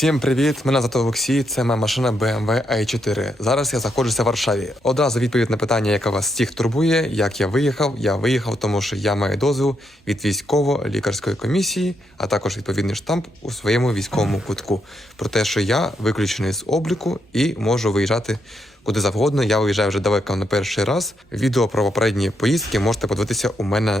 Всім привіт! Мене звати Олексій. Це моя машина BMW i4. Зараз я знаходжуся в Варшаві. Одразу відповідь на питання, яке вас всіх турбує, як я виїхав. Я виїхав, тому що я маю дозвіл від військово-лікарської комісії, а також відповідний штамп у своєму військовому кутку. Про те, що я виключений з обліку і можу виїжджати. Куди завгодно, я виїжджаю вже далеко не перший раз. Відео про попередні поїздки можете подивитися у мене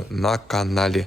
на каналі.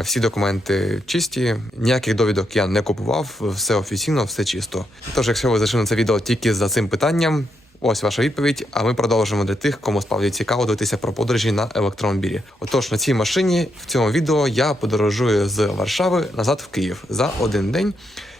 Всі документи чисті, ніяких довідок я не купував, все офіційно, все чисто. Тож, якщо ви зайшли на це відео тільки за цим питанням, ось ваша відповідь. А ми продовжимо для тих, кому справді цікаво дивитися про подорожі на електромобілі. Отож, на цій машині в цьому відео я подорожую з Варшави назад в Київ за один день.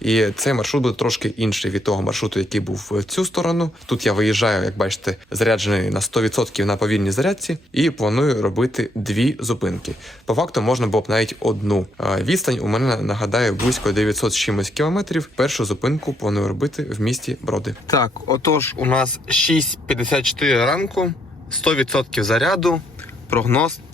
І цей маршрут буде трошки інший від того маршруту, який був в цю сторону. Тут я виїжджаю, як бачите, заряджений на 100% на повільній зарядці, і планую робити дві зупинки. По факту можна було б навіть одну. Відстань у мене нагадаю близько 900 з чимось кілометрів. Першу зупинку планую робити в місті Броди. Так, отож, у нас 6.54 ранку, 100% заряду, прогноз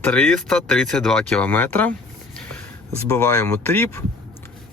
332 кілометра. Збиваємо тріп.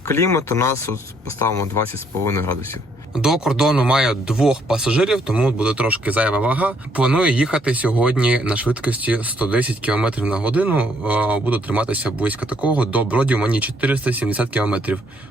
Клімат у нас от поставимо 20,5 градусів. До кордону маю двох пасажирів, тому буде трошки зайва вага. Планую їхати сьогодні на швидкості 110 км на годину. Е, Буду триматися близько такого. До бродів мені 470 км.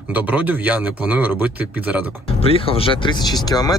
До бродів я не планую робити підзарядок. Приїхав вже 36 км.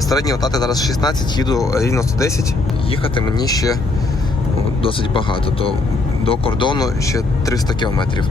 Середні летати зараз 16, їду рівно 110. Їхати мені ще ну, досить багато. То до кордону ще 300 кілометрів.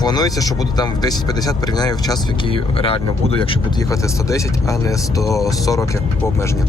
Планується, що буду там в 10.50 порівняю в час, в який реально буду, якщо буду їхати 110, а не 140 як по обмеженню.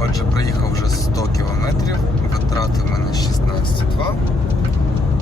Отже, приїхав вже 100 кілометрів, витрати в мене 16,2.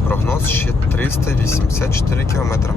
Прогноз ще 384 кілометри.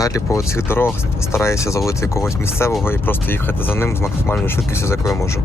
Далі по цих дорогах стараюся зловити когось місцевого і просто їхати за ним з максимальною швидкістю, за якою можу.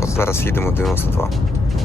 От зараз їдемо 92.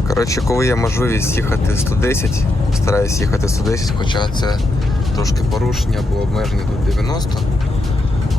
Коротше, коли є можливість їхати 110, стараюсь їхати 110, хоча це трошки порушення, бо обмеження тут 90.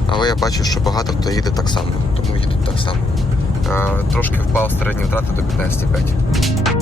Але я бачу, що багато хто їде так само, тому їдуть так само. Е, трошки впав середні втрати до 15,5.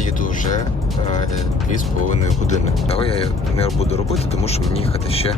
Їду вже е, 2,5 години. Але я не буду робити, тому що мені їхати ще е,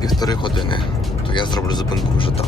півтори години. То я зроблю зупинку вже там.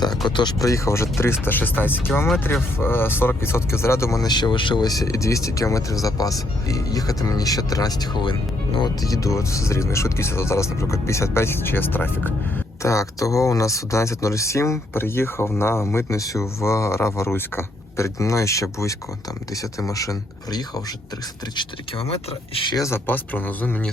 Так, отож, проїхав вже 316 кілометрів, е, 40% заряду в мене ще лишилося і 200 кілометрів запас. І їхати мені ще 13 хвилин. Ну от їду от з різною швидкістю, то зараз, наприклад, 55 через трафік. Так, того у нас 11.07 приїхав на митницю в Рава-Руська. Переді мною ще близько там 10 машин. Проїхав вже 334 кілометри і ще запас прогнозує мені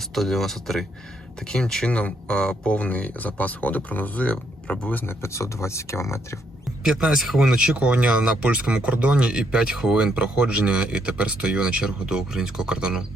193. Таким чином, повний запас ходу прогнозує приблизно 520 кілометрів. 15 хвилин очікування на польському кордоні і 5 хвилин проходження, і тепер стою на чергу до українського кордону.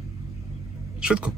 Швидко.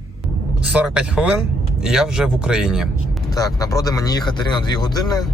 45 хвилин, і я вже в Україні. Так, на броди мені їхати рівно 2 години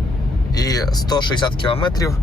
і 160 кілометрів.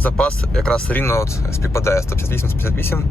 Запас якраз рівно от співпадає 158-158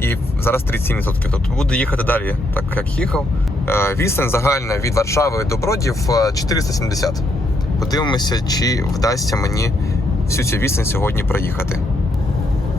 і зараз 37%. Тобто буду їхати далі, так як їхав. Е, Відстань загальна від Варшави до Бродів е, 470. Подивимося, чи вдасться мені всю цю відстань сьогодні проїхати.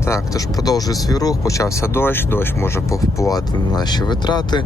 Так, тож продовжую свій рух, почався дощ, дощ може повпливати на наші витрати,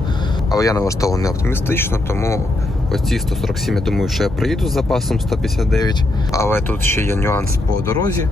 але я налаштований оптимістично, тому оці 147 я думаю, що я приїду з запасом 159. Але тут ще є нюанс по дорозі,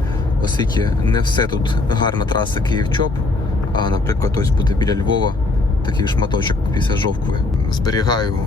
оскільки не все тут гарна траса Київ-Чоп, а наприклад, ось буде біля Львова такий шматочок після Жовкви. Зберігаю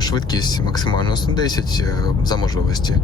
швидкість максимально 110 е, за можливості.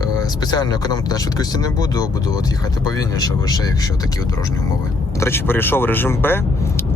Е, Спеціально економити на швидкості не буду, буду от їхати повільніше, лише якщо такі дорожні умови. До речі, перейшов в режим Б.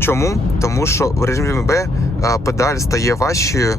Чому? Тому що в режимі Б е, педаль стає важчою,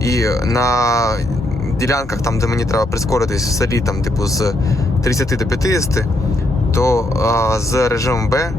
і на ділянках, там, де мені треба прискоритись в селі, там, типу, з 30 до 50, то е, з режимом Б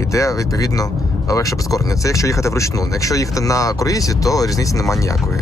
йде відповідно легше прискорення. Це якщо їхати вручну. Якщо їхати на круїзі, то різниці немає ніякої.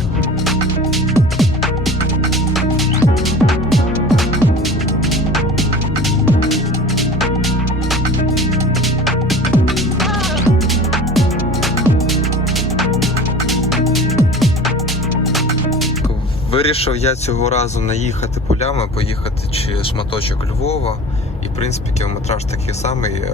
Вирішив я цього разу не їхати полями, поїхати чи шматочок Львова. І в принципі кілометраж такий самий, е,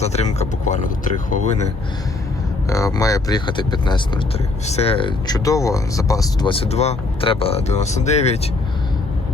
затримка буквально до 3 хвилини. Е, Має приїхати 15.03. Все чудово, запас 122, треба 99.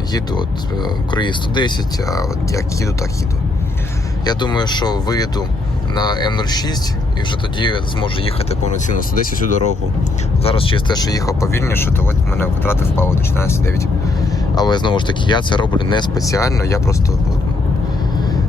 Їду от е, круїз 110, а от як їду, так їду. Я думаю, що виїду на М06 і вже тоді зможу їхати повноцінно 110 всю дорогу. Зараз через те, що їхав повільніше, то от мене витрати впали до 14,9. Але знову ж таки, я це роблю не спеціально, я просто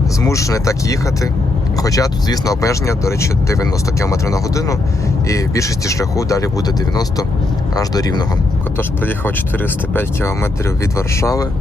змушений так їхати. Хоча тут, звісно, обмеження, до речі, 90 км на годину, і більшості шляху далі буде 90 аж до рівного. Отож, проїхав 405 км від Варшави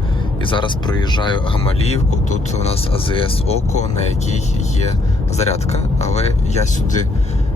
і зараз проїжджаю Гамаліївку. Тут у нас АЗС Око, на якій є зарядка, але я сюди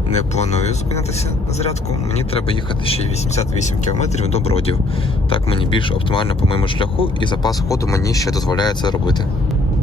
не планую зупинятися на зарядку. Мені треба їхати ще 88 км до Бродів. Так мені більш оптимально по моєму шляху, і запас ходу мені ще дозволяє це робити.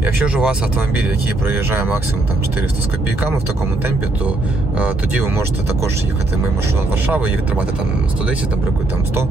Якщо ж у вас автомобіль, який проїжджає максимум там 400 з копійками в такому темпі, то е, тоді ви можете також їхати моїм маршрутом Варшави, їх тримати там 110, наприклад, там 100,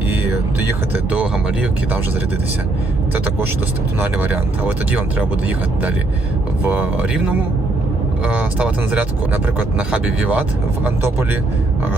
і доїхати до Гамаліївки, там вже зарядитися. Це також досить оптимальний варіант. Але тоді вам треба буде їхати далі в Рівному. е, Ставити на зарядку, наприклад, на хабі Віват в Антополі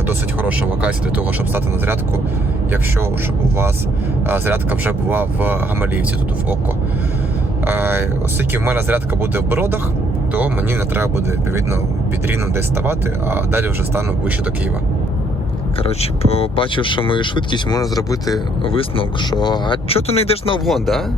е, досить хороша локація для того, щоб стати на зарядку, якщо у вас е, зарядка вже була в Гамаліївці, тут в Око. Оскільки в мене зарядка буде в Бродах, то мені не треба буде відповідно під Рівном десь ставати, а далі вже стану вище до Києва. Коротше, побачивши мою швидкість, можна зробити висновок, що а чого ти не йдеш на обгон, да?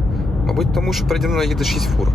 Мабуть, тому що переді мною їде 6 фур.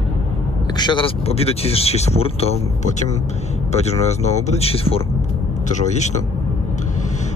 Якщо я зараз обіду ті 6 фур, то потім переді мною знову буде 6 фур. Тож логічно.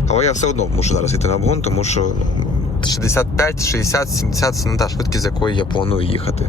Але я все одно мушу зараз йти на обгон, тому що ну, 65, 60, 70 це не та швидкість, з якої я планую їхати.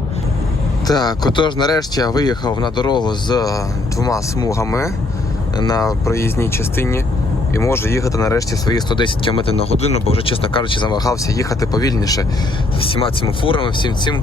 Так, отож, нарешті я виїхав на дорогу з двома смугами на проїзній частині і можу їхати нарешті свої 110 км на годину, бо вже, чесно кажучи, замагався їхати повільніше всіма цими фурами, всім цим.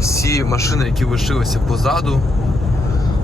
Всі машини, які лишилися позаду,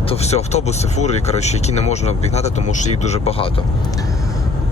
то все, автобуси, фури, коротше, які не можна обігнати, тому що їх дуже багато.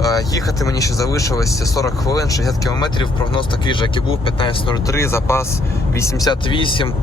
Е, Їхати мені ще залишилося 40 хвилин, 60 кілометрів. Прогноз такий же, як і був, 15.03, запас 88.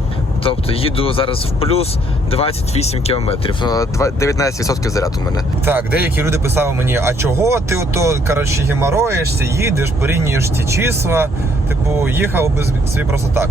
Тобто їду зараз в плюс 28 кілометрів. Е, 19% заряд у мене. Так, деякі люди писали мені, а чого ти ото коротше геморроїшся, їдеш, порівнюєш ті числа. Типу, їхав би собі просто так.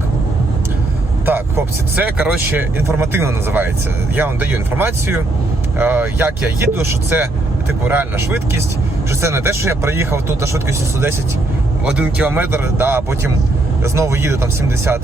Так, хлопці, це коротше інформативно називається. Я вам даю інформацію, е, як я їду, що це типу реальна швидкість, що це не те, що я приїхав тут на швидкості 110 в 1 кілометр, да, а потім знову їду там 70.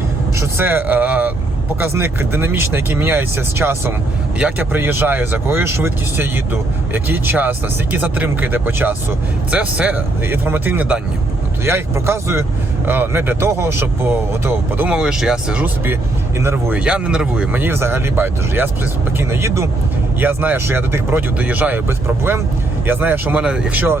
Що це е, показник динамічний, який міняється з часом, як я приїжджаю, з якою швидкістю я їду, який час, наскільки затримка йде по часу. Це все інформативні дані. Тобто я їх проказую е, не для того, щоб ото подумали, що я сижу собі і нервую. Я не нервую, мені взагалі байдуже. Я спокійно їду. Я знаю, що я до тих бродів доїжджаю без проблем. Я знаю, що в мене, якщо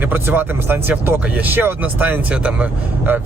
не працюватиме станція втока, є ще одна станція там е,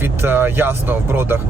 від е, Ясного в бродах.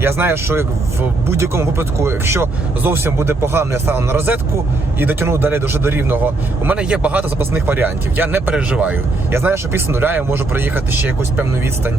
Я знаю, що в будь-якому випадку, якщо зовсім буде погано, я стану на розетку і дотягну далі дуже до рівного. У мене є багато запасних варіантів. Я не переживаю. Я знаю, що після нуля я можу проїхати ще якусь певну відстань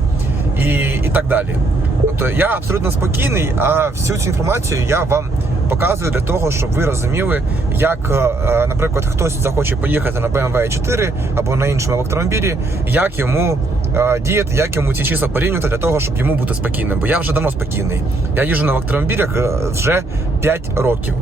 і, і так далі. Тобто я абсолютно спокійний, а всю цю інформацію я вам показую для того, щоб ви розуміли, як, е, наприклад, хтось захоче поїхати на BMW 4 або на іншому електромобілі, як йому е, діяти, як йому ці числа порівнювати для того, щоб йому бути спокійним. Бо я вже давно спокійний. Я їжджу на електромобілях е, вже 5 років.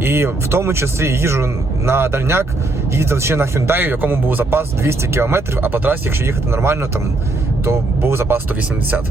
І в тому числі їжджу на дальняк, їздив ще на Hyundai, в якому був запас 200 км, а по трасі, якщо їхати нормально, там, то був запас 180.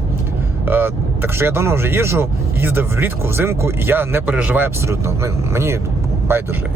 Е, так що я давно вже їжджу, їздив влітку, взимку, і я не переживаю абсолютно. Мені байдуже.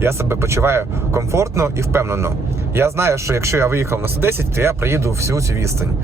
Я себе почуваю комфортно і впевнено. Я знаю, що якщо я виїхав на 110, то я проїду всю цю відстань.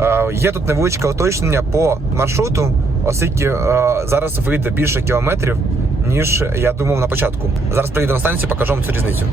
Е, є тут невеличке уточнення по маршруту, оскільки е, зараз вийде більше кілометрів, ніж я думав на початку. Зараз приїду на станцію, покажу вам цю різницю.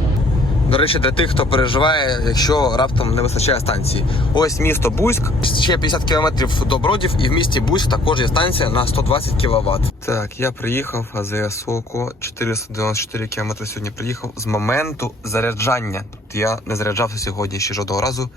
До речі, для тих, хто переживає, якщо раптом не вистачає станції. Ось місто Бузьк, ще 50 кілометрів до Бродів, і в місті Бузьк також є станція на 120 кВт. Так, я приїхав, АЗС Око, 494 км сьогодні приїхав з моменту заряджання. Тобто я не заряджався сьогодні ще жодного разу.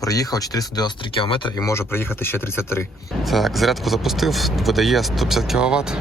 Проїхав 493 км і можу проїхати ще 33. Так, зарядку запустив, видає 150 кВт.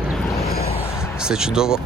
Все чудово.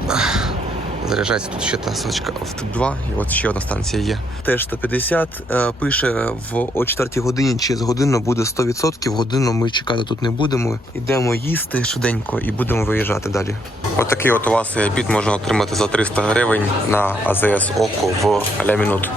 Заряджається тут ще та сочка в тип 2, і от ще одна станція є. Теж 150. Е, Пише в о 4 годині чи з годину буде 100%. Годину ми чекати тут не будемо. Йдемо їсти швиденько і будемо виїжджати далі. Отакий от у вас обід можна отримати за 300 гривень на АЗС Око в ля минут.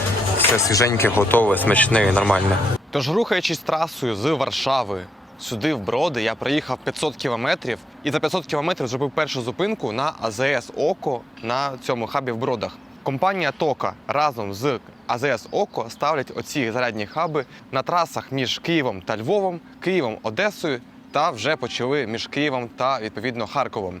Все свіженьке, готове, смачне і нормальне. Тож, рухаючись трасою з Варшави сюди, в Броди, я проїхав 500 кілометрів і за 500 кілометрів зробив першу зупинку на АЗС Око на цьому хабі в Бродах. Компанія Тока разом з АЗС Око ставлять оці зарядні хаби на трасах між Києвом та Львовом, Києвом, Одесою та вже почали між Києвом та відповідно Харковом,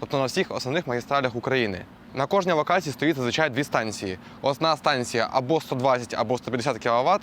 тобто на всіх основних магістралях України. На кожній локації стоїть зазвичай дві станції. Одна станція або 120, або 150 кВт,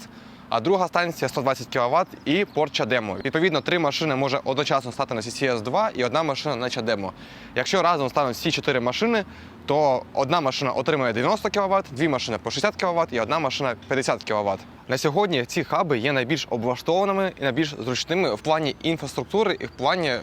а друга станція 120 кВт і порт Чадемо. Відповідно, три машини може одночасно стати на CCS 2 і одна машина на Чадемо. Якщо разом стануть всі чотири машини, то одна машина отримає 90 кВт, дві машини по 60 кВт і одна машина 50 кВт. На сьогодні ці хаби є найбільш облаштованими і найбільш зручними в плані інфраструктури і в плані е,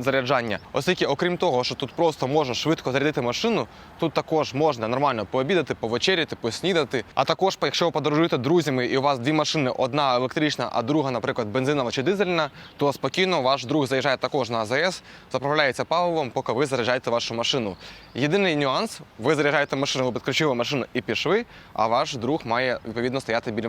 заряджання. Оскільки, окрім того, що тут просто можна швидко зарядити машину, тут також можна нормально пообідати, повечеряти, поснідати. А також, якщо ви подорожуєте друзями і у вас дві машини, одна електрична, а друга, наприклад, бензинова чи дизельна, то спокійно ваш друг заїжджає також на АЗС, заправляється паливом, поки ви заряджаєте вашу машину. Єдиний нюанс: ви заряджаєте машину, ви підключили машину і пішли, а ваш друг має відповідно стояти біля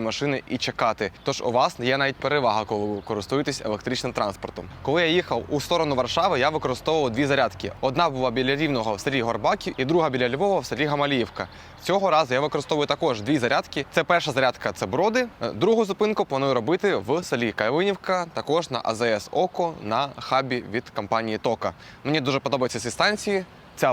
машини і чекати. Тож у вас є навіть перевага, коли ви користуєтесь електричним транспортом. Коли я їхав у сторону Варшави, я використовував дві зарядки. Одна була біля рівного в селі Горбаків, і друга біля Львова в селі Гамаліївка. Цього разу я використовую також дві зарядки. Це перша зарядка це броди. Другу зупинку планую робити в селі Кайлинівка, також на АЗС Око на хабі від компанії Тока. Мені дуже подобаються ці станції. Ця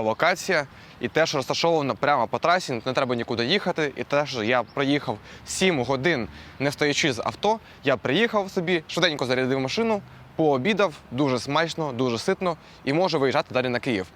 локація і те, що розташовано прямо по трасі, не треба нікуди їхати. І те, що я проїхав 7 годин, не стоячи з авто, я приїхав собі, швиденько зарядив машину, пообідав, дуже смачно, дуже ситно і можу виїжджати далі на Київ.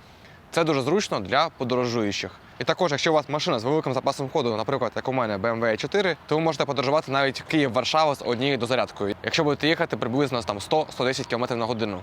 Це дуже зручно для подорожуючих. І також, якщо у вас машина з великим запасом ходу, наприклад, як у мене BMW 4, то ви можете подорожувати навіть Київ-Варшава з однією дозарядкою. Якщо будете їхати приблизно там 100-110 км на годину.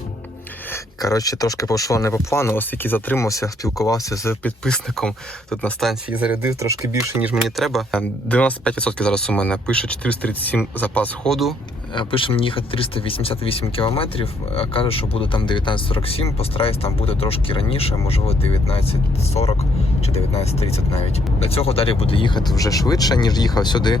Коротше, трошки пішло не по плану, оскільки затримався, спілкувався з підписником. Тут на станції зарядив трошки більше, ніж мені треба. 95% зараз у мене пише 437 запас ходу. Е, Пише мені їхати 388 кілометрів. Е, Каже, що буде там 19.47. Постараюсь там буде трошки раніше, можливо, 19.40 чи 19.30 навіть. До цього далі буду їхати вже швидше, ніж їхав сюди.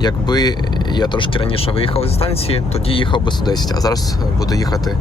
Якби я трошки раніше виїхав зі станції, тоді їхав би 110, а зараз буду їхати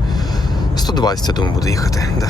120, я думаю, буду їхати. Да.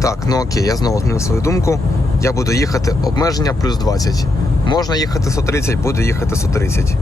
Так, ну окей, я знову змінив свою думку. Я буду їхати обмеження плюс 20. Можна їхати 130, буду їхати 130.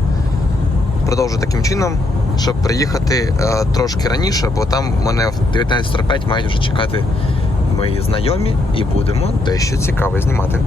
Продовжу таким чином, щоб приїхати е, трошки раніше, бо там мене в 19.45 мають вже чекати мої знайомі і будемо дещо цікаве знімати.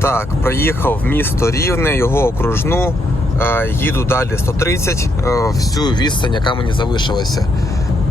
Так, проїхав в місто Рівне, його окружну. Е, їду далі 130, е, всю відстань, яка мені залишилася.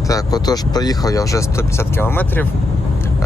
Так, отож, проїхав я вже 150 кілометрів.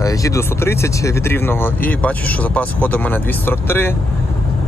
Е, Їду 130 від рівного і бачу, що запас ходу у мене 243,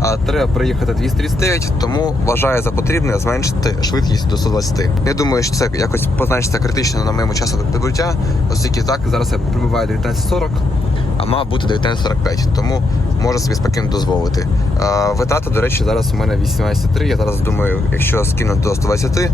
а треба приїхати 239, тому вважаю за потрібне зменшити швидкість до 120. Я думаю, що це якось позначиться критично на моєму часу прибуття, оскільки так зараз я прибуваю 1940, а мав бути 1945, тому можу собі спокійно дозволити. Е, Витрати, до речі, зараз у мене 18,3. Я зараз думаю, якщо скину до 120,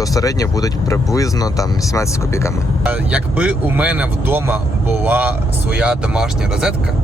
то середньо будуть приблизно там 17 з копійками. Якби у мене вдома була своя домашня розетка,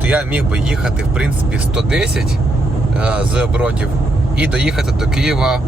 то я міг би їхати в принципі 110 е, з бродів і доїхати до Києва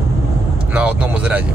на одному заряді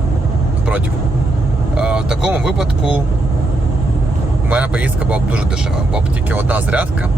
бродів. Е, В такому випадку мене поїздка була б дуже дешева. Була б тільки одна зарядка.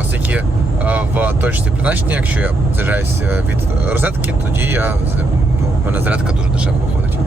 Оскільки е, в точці призначення, якщо я заряджаюсь е, від розетки, тоді я, ну, в мене зарядка дуже дешево виходить.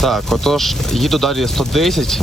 Так, отож, їду далі 110.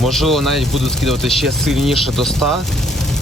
Можливо, навіть буду скидувати ще сильніше до 100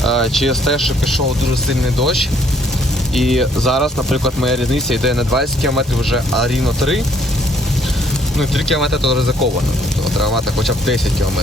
е, через те, що пішов дуже сильний дощ. І зараз, наприклад, моя різниця йде не 20 км вже, а рівно 3. Ну і 3 км то ризиковано. Тобто треба мати хоча б 10 км.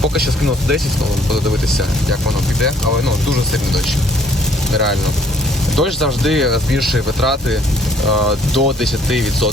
поки що скинув 10, ну, буду дивитися, як воно піде, але ну, дуже сильний дощ. Реально. Дощ завжди збільшує витрати е, до 10%.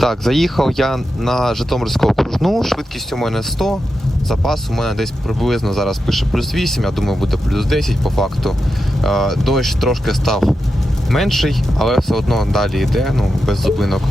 Так, заїхав я на Житомирську окружну, швидкість у мене 100, запас у мене десь приблизно зараз пише плюс 8, я думаю, буде плюс 10 по факту. Е, Дощ трошки став менший, але все одно далі йде, ну, без зупинок.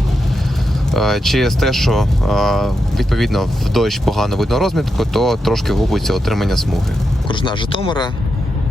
Е, Через те, що е, відповідно в дощ погано видно розмітку, то трошки губиться отримання смуги. Кружна Житомира.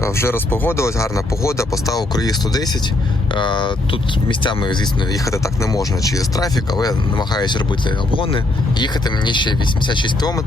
Е, Вже розпогодилась, гарна погода, поставив круїз 110. Е, Тут місцями, звісно, їхати так не можна через трафік, але я намагаюся робити обгони. Їхати мені ще 86 км,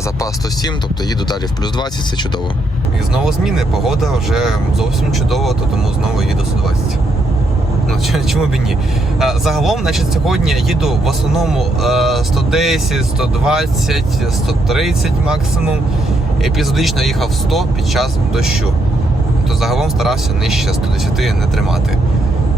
запас 107, тобто їду далі в плюс 20, це чудово. І знову зміни, погода вже зовсім чудова, то тому знову їду 120. Ну, чому- б і ні? Е, Загалом, значить, сьогодні я їду в основному е, 110, 120, 130 максимум. Епізодично їхав 100 під час дощу. То загалом старався нижче 110 не тримати.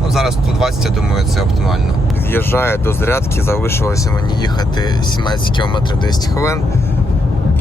Ну, зараз 120, я думаю, це оптимально. З'їжджаю до зарядки, залишилося мені їхати 17 км 10 хвилин.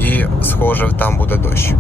І, схоже, там буде дощ.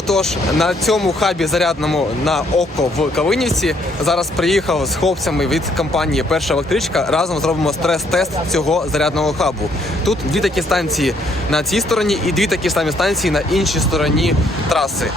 Отож, на цьому хабі зарядному на око в Калинівці зараз приїхав з хлопцями від компанії Перша електричка. Разом зробимо стрес-тест цього зарядного хабу. Тут дві такі станції на цій стороні і дві такі самі станції на іншій стороні траси.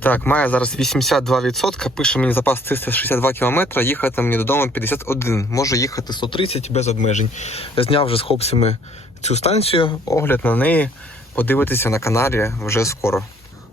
Так, має зараз 82%, пише мені запас 362 км, їхати мені додому 51. Можу їхати 130 без обмежень. Зняв вже з хлопцями цю станцію, огляд на неї. Подивитися на каналі вже скоро.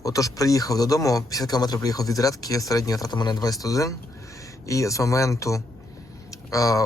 Отож, приїхав додому, 50 км приїхав від зарядки, середня втрата мене 21. І з моменту е,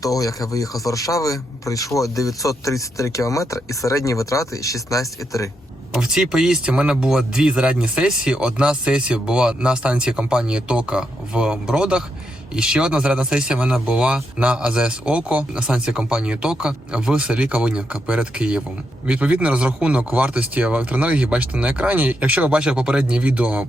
того, як я виїхав з Варшави, пройшло 933 км і середні витрати 16,3. В цій поїздці в мене було дві зарядні сесії. Одна сесія була на станції компанії Тока в Бродах. І ще одна зарядна сесія в мене була на АЗС Око на станції компанії Тока в селі Калинівка перед Києвом. Відповідний розрахунок вартості електроенергії бачите на екрані. Якщо ви бачили попереднє відео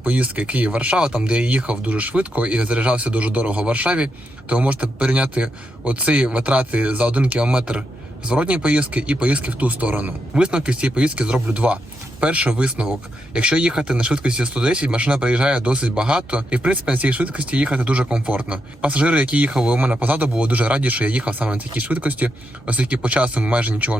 поїздки Київ-Варшава, там де я їхав дуже швидко і заряджався дуже дорого в Варшаві, то ви можете порівняти оці витрати за один кілометр зворотньої поїздки і поїздки в ту сторону. Висновки з цієї поїздки зроблю два. Перший висновок: якщо їхати на швидкості 110, машина приїжджає досить багато, і в принципі на цій швидкості їхати дуже комфортно. Пасажири, які їхали у мене позаду, були дуже раді, що я їхав саме на такій швидкості, оскільки по часу ми майже нічого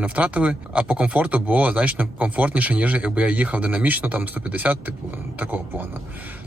не втратили, а по комфорту було значно комфортніше, ніж якби я їхав динамічно, там 150, типу такого плану.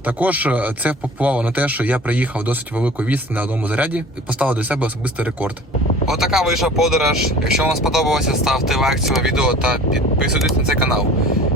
Також е, це впливало на те, що я приїхав досить велику відстань на одному заряді і поставив для себе особистий рекорд. Отака вийшла подорож. Якщо вам сподобалося, ставте лайк цьому відео та підписуйтесь на цей канал.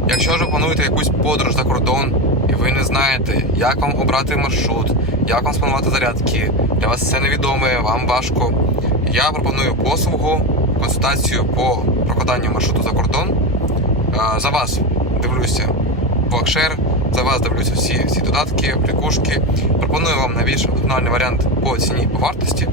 Якщо ж плануєте якусь подорож за кордон і ви не знаєте, як вам обрати маршрут, як вам спланувати зарядки, для вас це невідоме, вам важко. Я пропоную послугу, консультацію по прокладанню маршруту за кордон. Е, За вас дивлюся блокшер, за вас дивлюся всі, всі додатки, прикушки. Пропоную вам найбільш оптимальний варіант по ціні по вартості.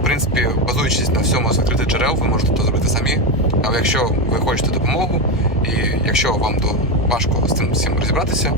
В принципі, базуючись на всьому з відкритих джерел, ви можете це зробити самі. Але якщо ви хочете допомогу, і якщо вам до важко з цим всім розібратися,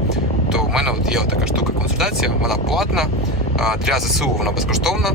то в мене от є така штука консультація, вона платна, для ЗСУ вона безкоштовна.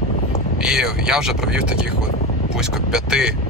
І я вже провів таких от близько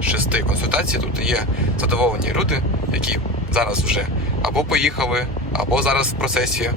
5-6 консультацій. Тут є задоволені люди, які зараз вже або поїхали, або зараз в процесі е,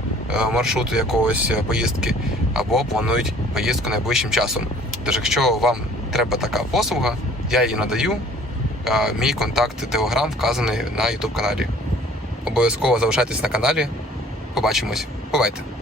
маршруту якогось е, поїздки, або планують поїздку найближчим часом. Тож, якщо вам треба така послуга, я її надаю. Е, Мій контакт Telegram вказаний на YouTube каналі. Обов'язково залишайтесь на каналі. Побачимось. Бувайте!